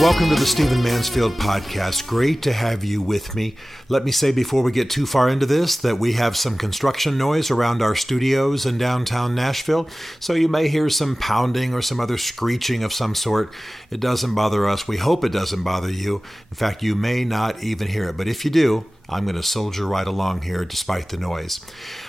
Welcome to the Stephen Mansfield podcast. Great to have you with me. Let me say before we get too far into this that we have some construction noise around our studios in downtown Nashville, so you may hear some pounding or some other screeching of some sort. It doesn't bother us. We hope it doesn't bother you. In fact, you may not even hear it, but if you do, I'm going to soldier right along here despite the noise.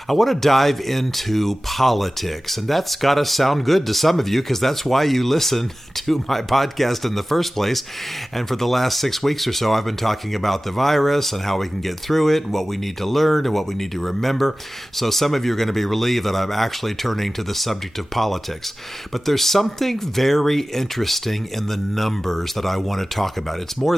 I want to dive into politics, and that's got to sound good to some of you because that's why you listen to my podcast in the first place. And for the last six weeks or so, I've been talking about the virus and how we can get through it and what we need to learn and what we need to remember. So some of you are going to be relieved that I'm actually turning to the subject of politics. But there's something very interesting in the numbers that I want to talk about. It's more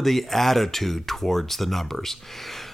the attitude towards the numbers.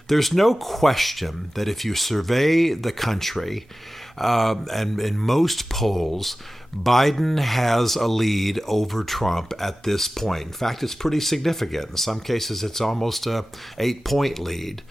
There's no question that if you survey the country, uh, and in most polls, Biden has a lead over Trump at this point. In fact, it's pretty significant. In some cases, it's almost a eight point lead.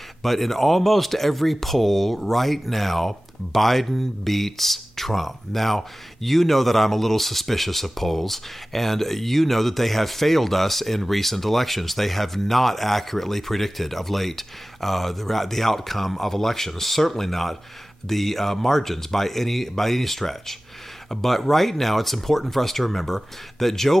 But in almost every poll right now, Biden beats Trump. Now, you know that I'm a little suspicious of polls, and you know that they have failed us in recent elections. They have not accurately predicted of late uh, the, the outcome of elections, certainly not the uh, margins by any, by any stretch. But right now, it's important for us to remember that Joe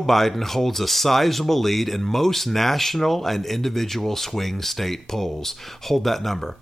Biden holds a sizable lead in most national and individual swing state polls. Hold that number.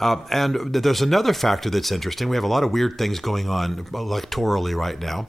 Uh, and there's another factor that's interesting. We have a lot of weird things going on electorally right now.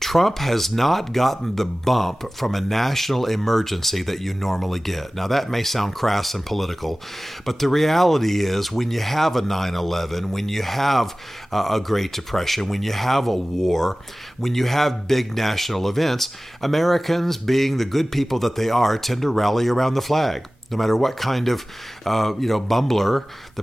Trump has not gotten the bump from a national emergency that you normally get. Now, that may sound crass and political, but the reality is when you have a 9 11, when you have a Great Depression, when you have a war, when you have big national events, Americans, being the good people that they are, tend to rally around the flag no matter what kind of uh, you know bumbler the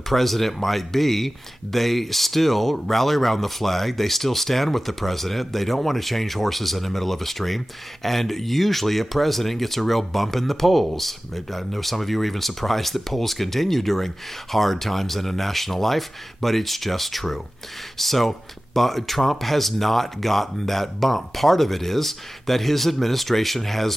president might be, they still rally around the flag. They still stand with the president. They don't want to change horses in the middle of a stream. And usually, a president gets a real bump in the polls. I know some of you are even surprised that polls continue during hard times in a national life, but it's just true. So but Trump has not gotten that bump. Part of it is that his administration has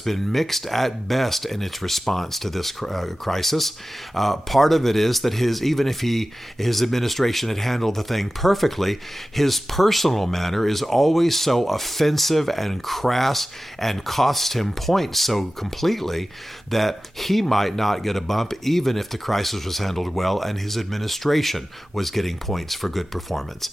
been mixed at best in its response to this uh, crisis. Uh, part of it is that his even if he his administration had handled the thing perfectly, his personal manner is always so offensive and crass and costs him points so completely that he might not get a bump even if the crisis was handled well and his administration was getting points for good performance.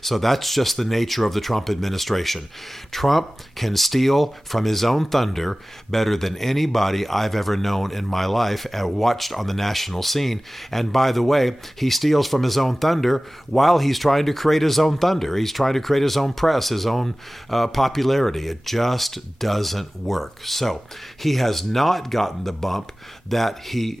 So that's just just the nature of the Trump administration. Trump can steal from his own thunder better than anybody I've ever known in my life and watched on the national scene. And by the way, he steals from his own thunder while he's trying to create his own thunder. He's trying to create his own press, his own uh, popularity. It just doesn't work. So he has not gotten the bump that he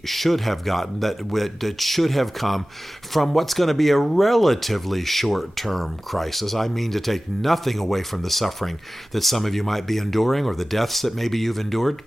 should have gotten, that, that should have come from what's going to be a relatively short term crisis. I mean to take nothing away from the suffering that some of you might be enduring or the deaths that maybe you've endured.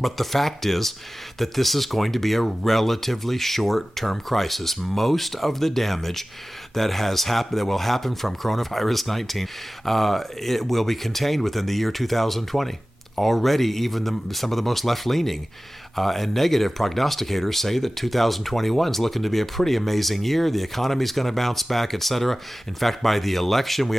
But the fact is that this is going to be a relatively short term crisis. Most of the damage that has happened that will happen from coronavirus 19 uh, it will be contained within the year 2020 already even the, some of the most left leaning uh, and negative prognosticators say that 2021 is looking to be a pretty amazing year. The economy is going to bounce back, etc. In fact, by the election, we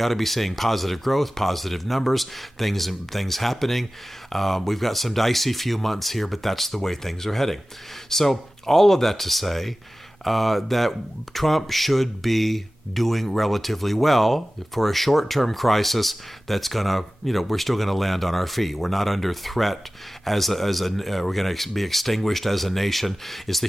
ought to be seeing positive growth, positive numbers, things things happening. Um, we've got some dicey few months here, but that's the way things are heading. So, all of that to say uh, that Trump should be doing relatively well for a short-term crisis that's going to you know we're still going to land on our feet. We're not under threat as a, as a uh, we're going to be extinguished as a nation. Is the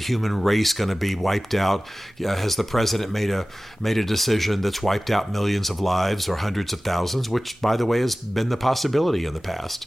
human race going to be wiped out? Uh, has the president made a made a decision that's wiped out millions of lives or hundreds of thousands which by the way has been the possibility in the past?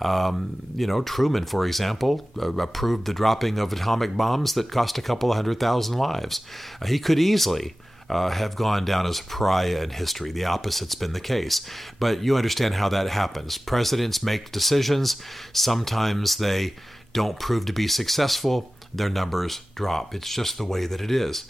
Um, you know Truman for example uh, approved the dropping of atomic bombs that cost a couple of hundred thousand lives. Uh, he could easily uh, have gone down as a pariah in history. The opposite's been the case. But you understand how that happens. Presidents make decisions. Sometimes they don't prove to be successful, their numbers drop. It's just the way that it is.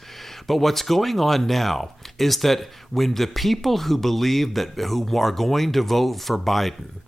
But what's going on now is that when the people who believe that who are going to vote for Biden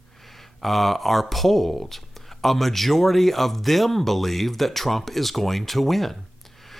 uh, are polled, a majority of them believe that Trump is going to win.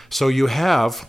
So you have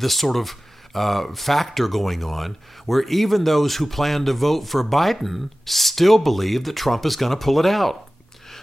this sort of uh, factor going on where even those who plan to vote for Biden still believe that Trump is going to pull it out.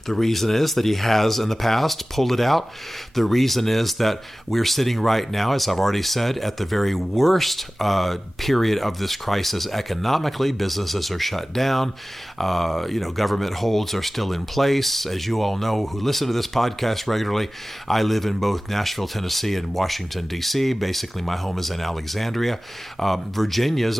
The reason is that he has in the past pulled it out. The reason is that we're sitting right now, as I've already said, at the very worst uh, period of this crisis economically. Businesses are shut down. Uh, you know, government holds are still in place. As you all know who listen to this podcast regularly, I live in both Nashville, Tennessee, and Washington, D.C. Basically, my home is in Alexandria. Um, Virginia's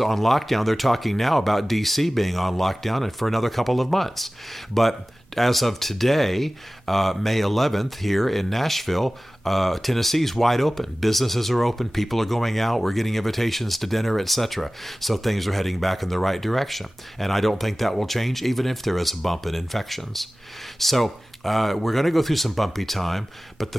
on lockdown. They're talking now about D.C. being on lockdown and for another couple of months. But as of today, uh, May 11th, here in Nashville, uh, Tennessee's wide open. Businesses are open. People are going out. We're getting invitations to dinner, etc. So things are heading back in the right direction. And I don't think that will change, even if there is a bump in infections. So uh, we're going to go through some bumpy time. But the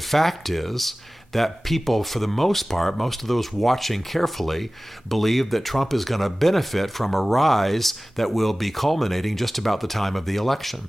fact is that people, for the most part, most of those watching carefully, believe that Trump is going to benefit from a rise that will be culminating just about the time of the election.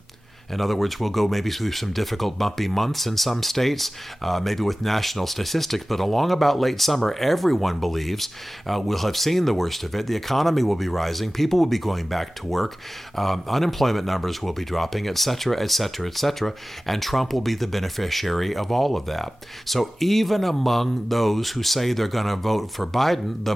In other words, we'll go maybe through some difficult, bumpy months in some states, uh, maybe with national statistics, but along about late summer, everyone believes uh, we'll have seen the worst of it. The economy will be rising, people will be going back to work, um, unemployment numbers will be dropping, et cetera, et cetera, et cetera, and Trump will be the beneficiary of all of that. So even among those who say they're going to vote for Biden, the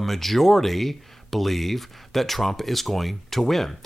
majority believe that Trump is going to win.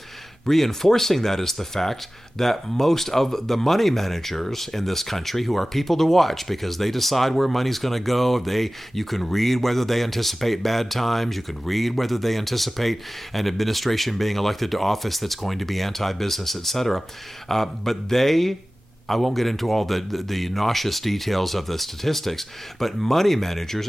Reinforcing that is the fact that most of the money managers in this country, who are people to watch because they decide where money's going to go, they you can read whether they anticipate bad times, you can read whether they anticipate an administration being elected to office that's going to be anti-business, etc. Uh, but they I won't get into all the, the, the, nauseous details of the statistics, but money managers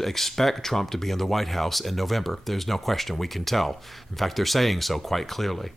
expect Trump to be in the White House in November. There's no question. We can tell. In fact, they're saying so quite clearly.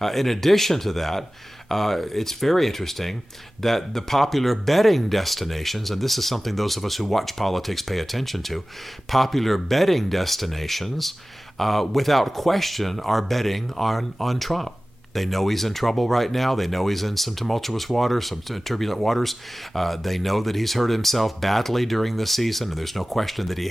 Uh, in addition to that, uh, it's very interesting that the popular betting destinations, and this is something those of us who watch politics pay attention to, popular betting destinations, uh, without question, are betting on, on Trump. They know he's in trouble right now. They know he's in some tumultuous waters, some turbulent waters. Uh, they know that he's hurt himself badly during the season, and there's no question that he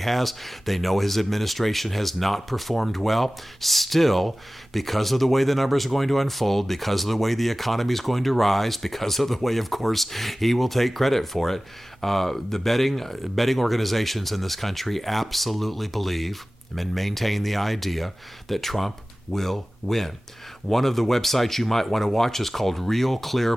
has. They know his administration has not performed well. Still, because of the way the numbers are going to unfold, because of the way the economy is going to rise, because of the way, of course, he will take credit for it, uh, the betting betting organizations in this country absolutely believe and maintain the idea that Trump will win. One of the websites you might want to watch is called Real Clear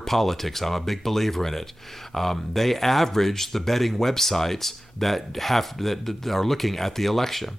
Politics. I'm a big believer in it. Um, they average the betting websites that have that are looking at the election,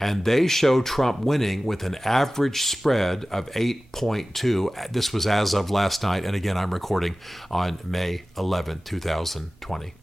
and they show Trump winning with an average spread of 8.2. This was as of last night, and again, I'm recording on May 11, 2020.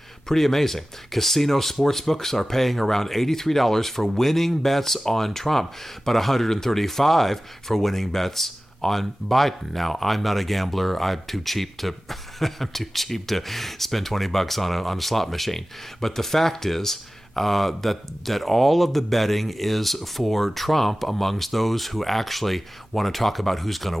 Pretty amazing. Casino sports books are paying around $83 for winning bets on Trump, but $135 for winning bets on Biden. Now, I'm not a gambler. I'm too cheap to I'm too cheap to spend 20 bucks on a on a slot machine. But the fact is uh, that that all of the betting is for Trump amongst those who actually want to talk about who's going to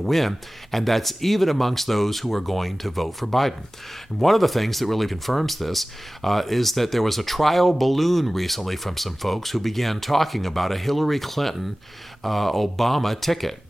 win, and that's even amongst those who are going to vote for Biden. And one of the things that really confirms this uh, is that there was a trial balloon recently from some folks who began talking about a Hillary Clinton uh, Obama ticket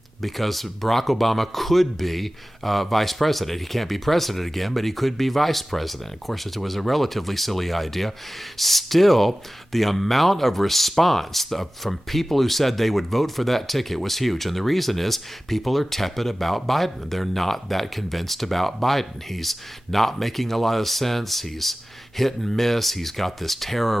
because Barack Obama could be uh, vice president. He can't be president again, but he could be vice president. Of course, it was a relatively silly idea. Still, the amount of response from people who said they would vote for that ticket was huge. And the reason is people are tepid about Biden. They're not that convinced about Biden. He's not making a lot of sense. He's hit and miss. He's got this Tara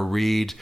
Reade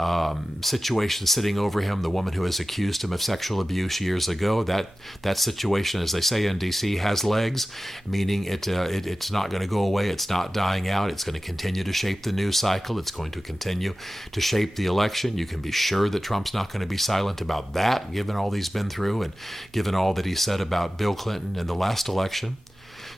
um, situation sitting over him, the woman who has accused him of sexual abuse years ago. That that situation, as they say in D.C., has legs, meaning it, uh, it it's not going to go away. It's not dying out. It's going to continue to shape the news cycle. It's going to continue to shape the election. You can be sure that Trump's not going to be silent about that, given all he's been through and given all that he said about Bill Clinton in the last election.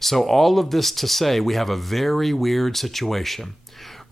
So, all of this to say, we have a very weird situation.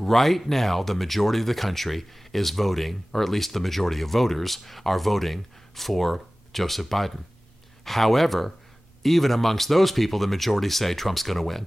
Right now, the majority of the country is voting, or at least the majority of voters are voting for Joseph Biden. However, even amongst those people, the majority say Trump's going to win.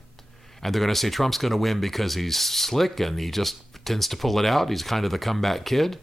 And they're going to say Trump's going to win because he's slick and he just tends to pull it out. He's kind of the comeback kid.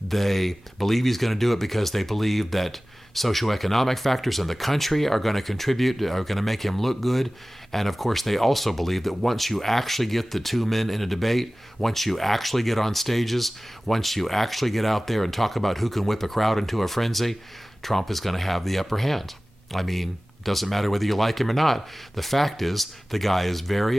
They believe he's going to do it because they believe that socioeconomic factors in the country are going to contribute, are going to make him look good. And of course, they also believe that once you actually get the two men in a debate, once you actually get on stages, once you actually get out there and talk about who can whip a crowd into a frenzy, Trump is going to have the upper hand. I mean, doesn't matter whether you like him or not. The fact is, the guy is very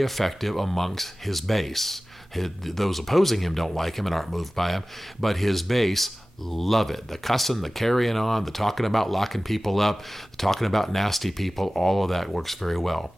effective amongst his base. His, those opposing him don't like him and aren't moved by him, but his base love it. The cussing, the carrying on, the talking about locking people up, the talking about nasty people, all of that works very well.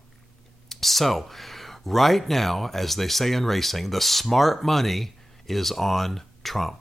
So, right now, as they say in racing, the smart money is on Trump.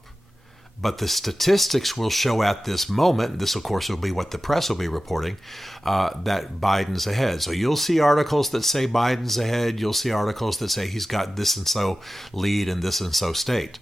But the statistics will show at this moment, this of course will be what the press will be reporting, uh, that Biden's ahead. So you'll see articles that say Biden's ahead. You'll see articles that say he's got this and so lead in this and so state.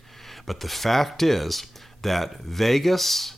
But the fact is that Vegas,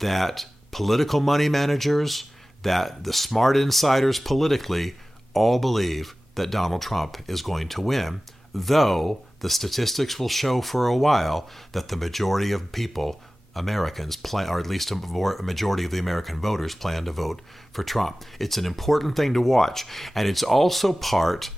that political money managers, that the smart insiders politically all believe that Donald Trump is going to win, though the statistics will show for a while that the majority of people, Americans, plan, or at least a majority of the American voters, plan to vote for Trump. It's an important thing to watch, and it's also part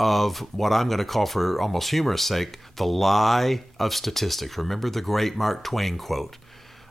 of what I'm going to call, for almost humorous sake, the lie of statistics. Remember the great Mark Twain quote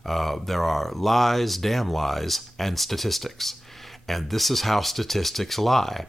uh, there are lies, damn lies, and statistics. And this is how statistics lie.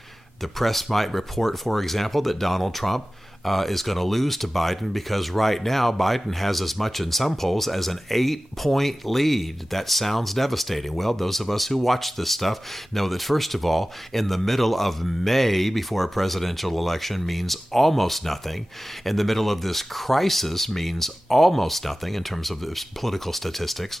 The press might report, for example, that Donald Trump uh, is going to lose to Biden because right now Biden has as much in some polls as an eight point lead. That sounds devastating. Well, those of us who watch this stuff know that, first of all, in the middle of May before a presidential election means almost nothing. In the middle of this crisis means almost nothing in terms of political statistics.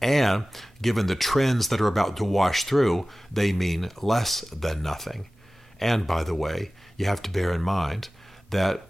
And given the trends that are about to wash through, they mean less than nothing. And by the way, you have to bear in mind that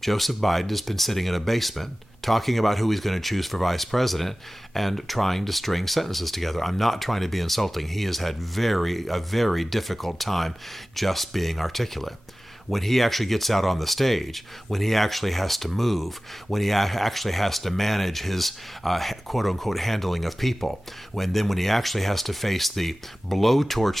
Joseph Biden has been sitting in a basement talking about who he's going to choose for vice president and trying to string sentences together. I'm not trying to be insulting. He has had very a very difficult time just being articulate. When he actually gets out on the stage, when he actually has to move, when he actually has to manage his uh, quote unquote handling of people, when then when he actually has to face the blowtorch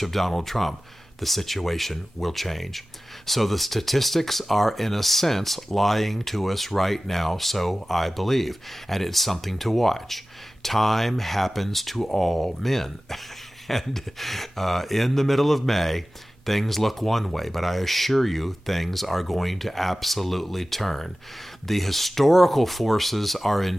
of Donald Trump, the situation will change. So the statistics are, in a sense, lying to us right now, so I believe. And it's something to watch. Time happens to all men. and uh, in the middle of May, things look one way, but I assure you things are going to absolutely turn. The historical forces are in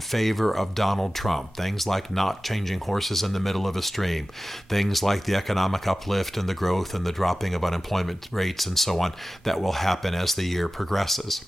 favor of Donald Trump. Things like not changing horses in the middle of a stream, things like the economic uplift and the growth and the dropping of unemployment rates and so on that will happen as the year progresses.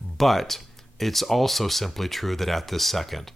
But it's also simply true that at this second,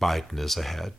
Biden is ahead.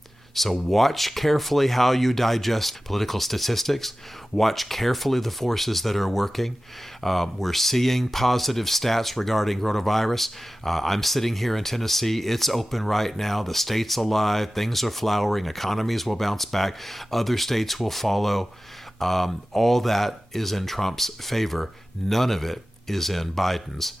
So watch carefully how you digest political statistics. Watch carefully the forces that are working. Um, we're seeing positive stats regarding coronavirus. Uh, I'm sitting here in Tennessee. It's open right now. The state's alive. Things are flowering. Economies will bounce back. Other states will follow. Um, all that is in Trump's favor. None of it is in Biden's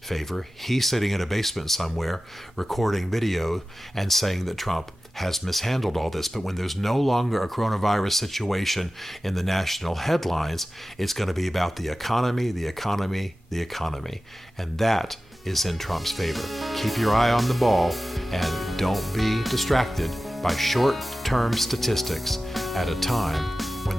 favor. He's sitting in a basement somewhere recording video and saying that Trump has mishandled all this. But when there's no longer a coronavirus situation in the national headlines, it's going to be about the economy, the economy, the economy. And that is in Trump's favor. Keep your eye on the ball and don't be distracted by short term statistics at a time when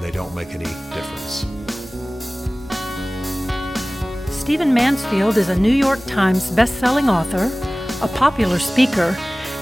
they don't make any difference. Stephen Mansfield is a New York Times bestselling author, a popular speaker,